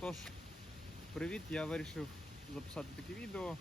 Тож, привіт, я вирішив записати таке відео. Е,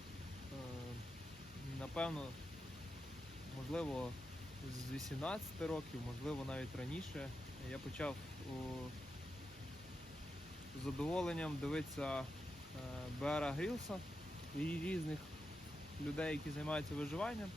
Напевно, можливо, з 18 років, можливо, навіть раніше, я почав з задоволенням дивитися е, Беара Грілса і різних людей, які займаються виживанням.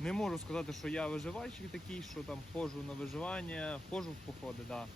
Не можу сказати, що я виживальщик такий, що там ходжу на виживання, ходжу в походи, да.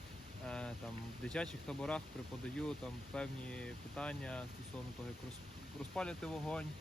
Е, там, в дитячих таборах преподаю там, певні питання стосовно того, як роз- розпалювати вогонь,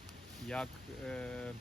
як е,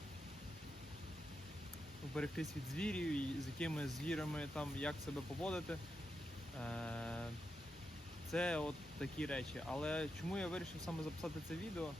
від звірів, і з якими звірами там, як себе поводити. Е, це от такі речі. Але чому я вирішив саме записати це відео? Е,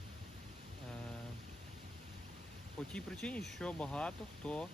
по тій причині, що багато хто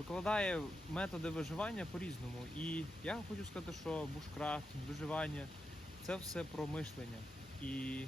викладає методи виживання по-різному. І я хочу сказати, що бушкрафтинг, виживання це все про мишлення. І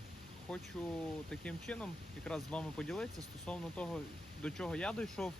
хочу таким чином якраз з вами поділитися стосовно того, до чого я дійшов.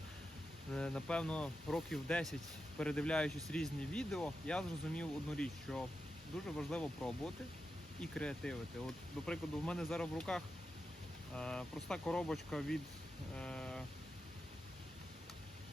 Е, Напевно, років 10 передивляючись різні відео, я зрозумів одну річ, що дуже важливо пробувати і креативити. От, до прикладу, в мене зараз в руках е, проста коробочка від. Е,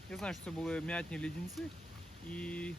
я знаю, що це були м'ятні лідінці, і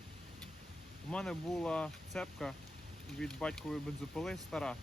в мене була цепка від батькової бензопили стара.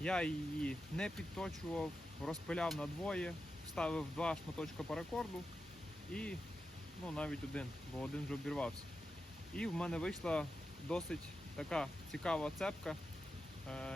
Я її не підточував, розпиляв на двоє, вставив два шматочка паракорду і ну, навіть один, бо один вже обірвався. І в мене вийшла досить така цікава цепка,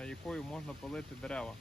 е, якою можна палити дерева.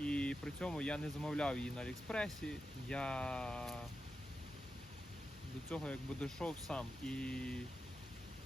І при цьому я не замовляв її на Аліекспресі, я до цього якби дійшов сам. І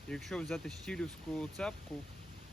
якщо взяти щілівську цепку,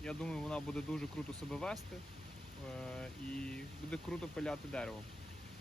я думаю, вона буде дуже круто себе вести е, і буде круто пиляти дерево.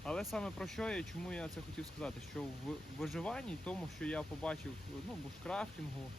Але саме про що я і чому я це хотів сказати? Що в виживанні, тому що я побачив ну, бушкрафтингу,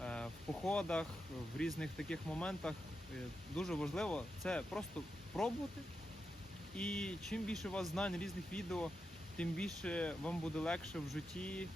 е, в походах, в різних таких моментах, е, дуже важливо це просто пробувати. І чим більше у вас знань різних відео, тим більше вам буде легше в житті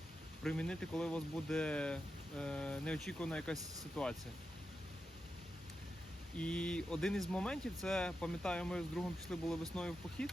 примінити, коли у вас буде е, неочікувана якась ситуація. І один із моментів це, пам'ятаю, ми з другом пішли були весною в похід.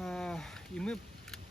Е, і ми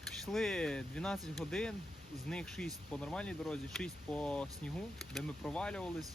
пішли 12 годин, з них 6 по нормальній дорозі, 6 по снігу, де ми провалювались.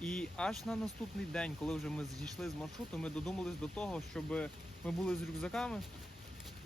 І аж на наступний день, коли вже ми зійшли з маршруту, ми додумались до того, щоб ми були з рюкзаками.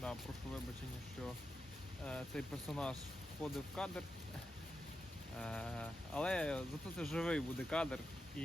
Да, прошу вибачення, що е, цей персонаж входив в кадр. Е, але зато це живий буде кадр і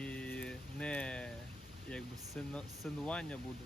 не якби сценування буде.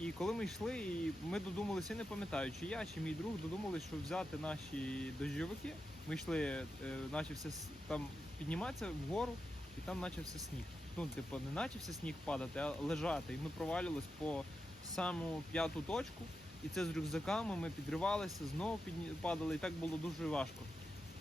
І коли ми йшли, і ми додумалися, я не пам'ятаю, чи я, чи мій друг додумались, що взяти наші дощовики. Ми йшли, е, почався там підніматися вгору, і там почався сніг. Ну, типу, не почався сніг падати, а лежати. І ми провалювались по саму п'яту точку. І це з рюкзаками ми підривалися, знову падали, і так було дуже важко.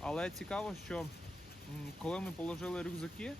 Але цікаво, що коли ми положили рюкзаки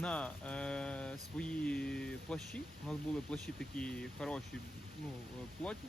на е, свої плащі, у нас були плащі такі хороші, ну, е, плотні,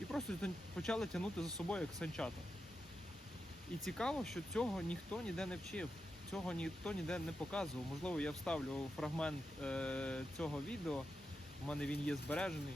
і просто почали тягнути за собою як санчата. І цікаво, що цього ніхто ніде не вчив, цього ніхто ніде не показував. Можливо, я вставлю фрагмент е, цього відео, у мене він є збережений.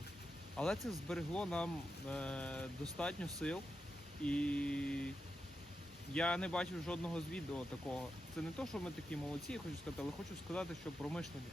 Але це зберегло нам е, достатньо сил і я не бачив жодного з відео такого. Це не то, що ми такі молодці, я хочу сказати, але хочу сказати, що про мишлення.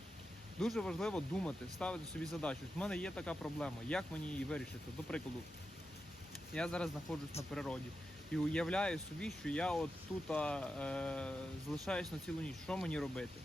Дуже важливо думати, ставити собі задачу. У мене є така проблема, як мені її вирішити? До прикладу, я зараз знаходжусь на природі і уявляю собі, що я от тут е, залишаюсь на цілу ніч. Що мені робити?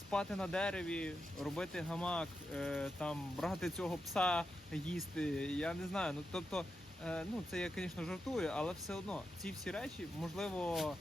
Спати на дереві, робити гамак, е, там брати цього пса, їсти. Я не знаю. Ну тобто, е, ну це я, звісно, жартую, але все одно ці всі речі можливо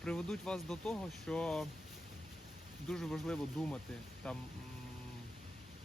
приведуть вас до того, що дуже важливо думати там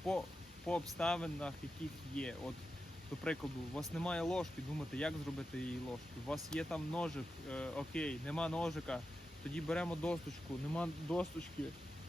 по, по обставинах, яких є. От, до прикладу, у вас немає ложки, думати, як зробити її ложку. У вас є там ножик, е, окей, нема ножика, тоді беремо досточку, нема досточки.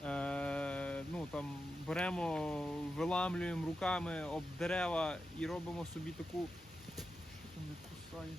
Е, ну там беремо, виламлюємо руками об дерева і робимо собі таку. Що там не кусає?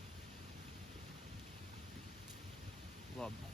Ладно.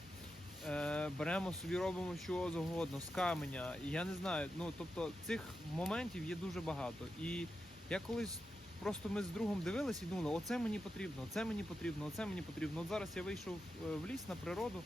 е, беремо собі, робимо що завгодно з каменя. І я не знаю. Ну тобто цих моментів є дуже багато. І я колись просто ми з другом дивились і думали, оце мені потрібно, оце мені потрібно, оце мені потрібно. От зараз я вийшов е, в ліс на природу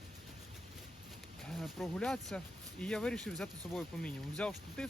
прогулятися, і я вирішив взяти з собою по. Взяв штатив,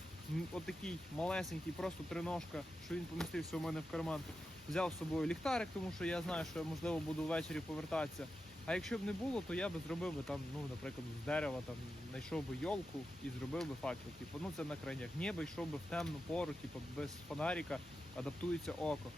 отакий малесенький, просто триножка, що він помістився у мене в карман. Взяв з собою ліхтарик, тому що я знаю, що я можливо буду ввечері повертатися. А якщо б не було, то я би зробив би там, ну, наприклад, з дерева там знайшов би йолку і зробив би факел. Типу, ну це на крайняк. Ні, би йшов би в темну пору, типу, без фонарика, адаптується око.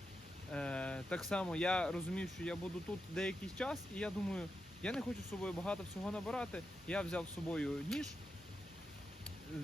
Е, так само я розумів, що я буду тут деякий час, і я думаю, я не хочу з собою багато всього набирати. Я взяв з собою ніж,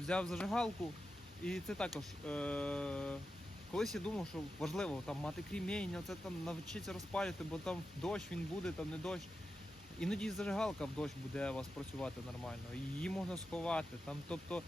взяв зажигалку, і це також. Е, колись я думав, що важливо там мати крімінь, це там навчитися розпалювати, бо там дощ він буде, там не дощ. Іноді зажигалка в дощ буде у вас працювати нормально, її можна сховати. Там, тобто е,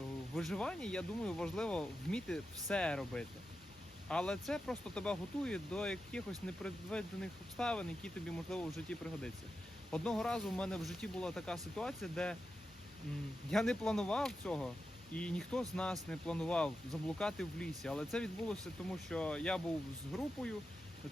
в виживанні, я думаю, важливо вміти все робити. Але це просто тебе готує до якихось непредвидених обставин, які тобі можливо в житті пригодиться. Одного разу в мене в житті була така ситуація, де я не планував цього, і ніхто з нас не планував заблукати в лісі. Але це відбулося тому, що я був з групою.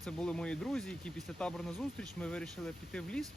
Це були мої друзі, які після таборна зустріч ми вирішили піти в ліс.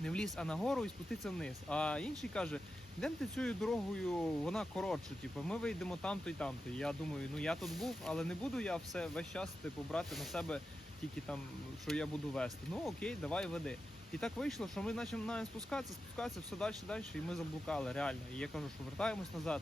Не в ліс, а на гору і спуститися вниз. А інший каже: йдемте цією дорогою, вона коротша. Типу, ми вийдемо там-то і там-то. Я думаю, ну я тут був, але не буду я все весь час типу, брати на себе тільки там, що я буду вести. Ну окей, давай веди. І так вийшло, що ми починаємо спускатися, спускатися все далі, далі, і ми заблукали реально. І я кажу, що вертаємось назад.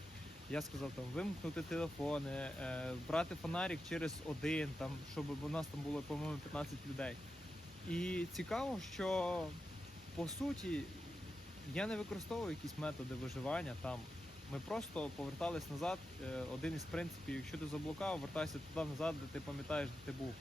Я сказав там вимкнути телефони, е, брати фонарик через один, там, щоб у нас там було, по-моєму, 15 людей. І цікаво, що по суті я не використовую якісь методи виживання там. Ми просто повертались назад. Е, Один із принципів, якщо ти заблукав, вертайся туди назад, де ти пам'ятаєш, де ти був.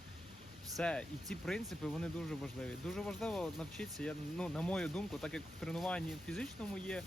Все. І ці принципи вони дуже важливі. Дуже важливо навчитися. Я ну на мою думку, так як в тренуванні фізичному є е,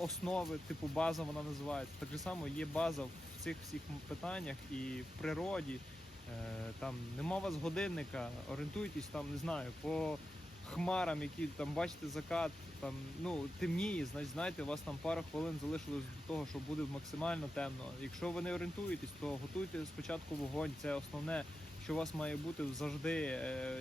основи, типу база вона називається. Так само є база в цих всіх питаннях і в природі. Е, там нема вас годинника, орієнтуйтесь там, не знаю, по хмарам, які там бачите закат, там ну темніє, значить знаєте, у вас там пара хвилин залишилось до того, що буде максимально темно. Якщо ви не орієнтуєтесь, то готуйте спочатку вогонь. Це основне, що у вас має бути завжди. Е,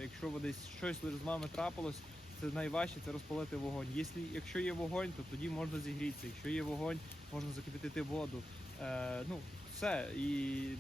якщо ви десь щось з вами трапилось, це найважче це розпалити вогонь. Якщо, є вогонь, то тоді можна зігрітися. Якщо є вогонь, можна закипятити воду. Е, ну, все. І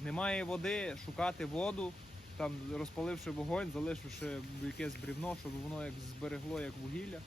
немає води, шукати воду, там розпаливши вогонь, залишивши якесь брівно, щоб воно як зберегло як вугілля.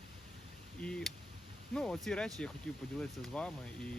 І ну, оці речі я хотів поділитися з вами. І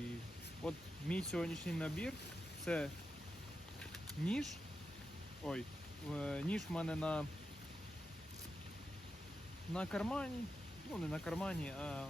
от мій сьогоднішній набір це ніж. Ой, ніж в мене на, на кармані. Ну, не на кармані, а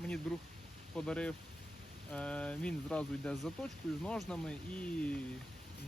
мені друг подарив. Е, Він зразу йде з заточкою, з ножнами і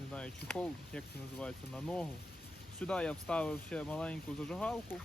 не знаю, чехол, як це називається, на ногу. Сюди я вставив ще маленьку зажигалку.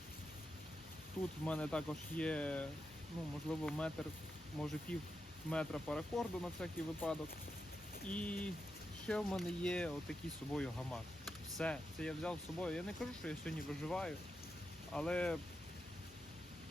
Тут в мене також є, ну, можливо, метр, може пів метра паракорду на всякий випадок. І ще в мене є отакий з собою гамак. Все, це я взяв з собою. Я не кажу, що я сьогодні виживаю, але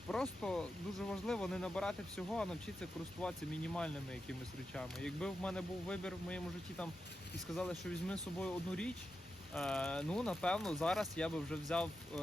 просто дуже важливо не набирати всього, а навчитися користуватися мінімальними якимись речами. Якби в мене був вибір в моєму житті там і сказали, що візьми з собою одну річ, е, ну напевно зараз я би вже взяв. Е,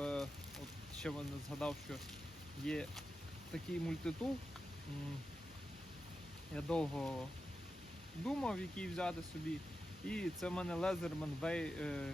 от ще згадав, що є такий мультитул. Я довго думав, який взяти собі. І це в мене Leatherman е,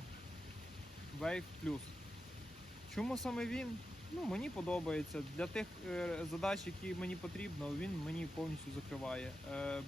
Wave Plus. Чому саме він? Ну, мені подобається. Для тих е, задач, які мені потрібно, він мені повністю закриває. Е,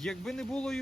Якби не було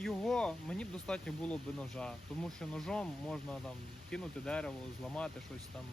його, мені б достатньо було б ножа, тому що ножом можна там кинути дерево, зламати щось там,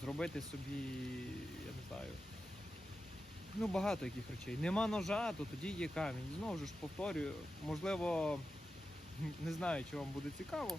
зробити собі, я не знаю. Ну, багато яких речей. Нема ножа, то тоді є камінь. Знову ж повторюю, можливо, не знаю, чи вам буде цікаво,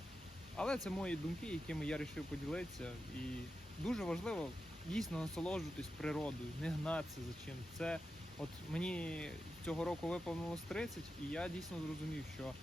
але це мої думки, якими я вирішив поділитися. І дуже важливо дійсно насолоджуватись природою, не гнатися за чим. Це от мені цього року виповнилось 30, і я дійсно зрозумів, що е,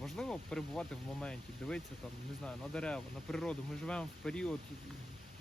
важливо перебувати в моменті, дивитися там, не знаю, на дерева, на природу. Ми живемо в період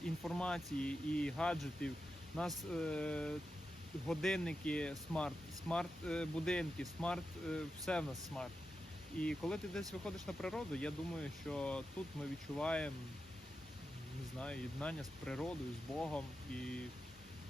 інформації і гаджетів. У нас е, годинники смарт, смарт е, смарт, е, все в нас смарт. І коли ти десь виходиш на природу, я думаю, що тут ми відчуваємо не знаю, єднання з природою, з Богом і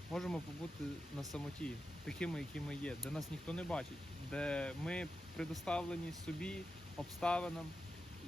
можемо побути на самоті, такими, які ми є, де нас ніхто не бачить, де ми предоставлені собі, обставинам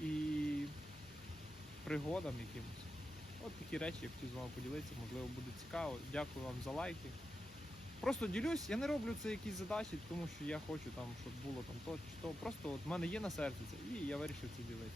і пригодам якимось. От такі речі я хотів з вами поділитися, можливо, буде цікаво. Дякую вам за лайки. Просто ділюсь, я не роблю це якісь задачі, тому що я хочу там, щоб було там то чи то. Просто от в мене є на серці це, і я вирішив це ділитися.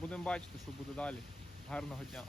Будемо бачити, що буде далі. Гарного дня.